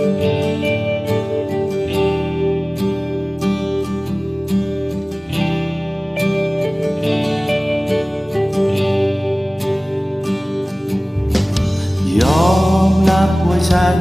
ยอมรับว่าฉัน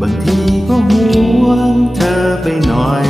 บางทีก็ห่วงเธอไปหน่อย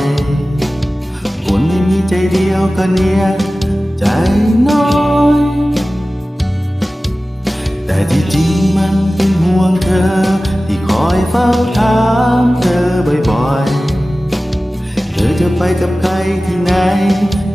คนไม่มีใจเดียวก็เนี่ย ไปกับใครที่ไหน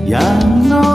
อย่างน้อย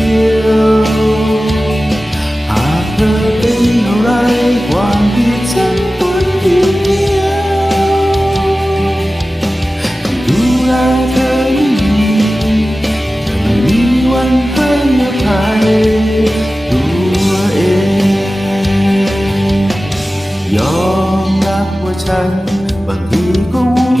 บางทีก็วุ่น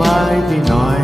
วายไปหน่อย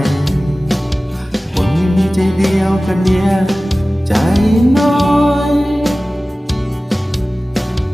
คนมีใจเดียวกันเนี่ย ใจน้อย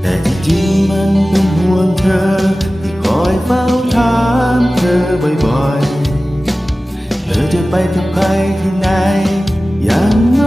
แต่ที่จริงมันเป็นห่วงเธอ ที่คอยเฝ้าถามเธอบ่อยๆ เธอจะไปกับใครที่ไหนยัง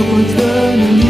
我的能力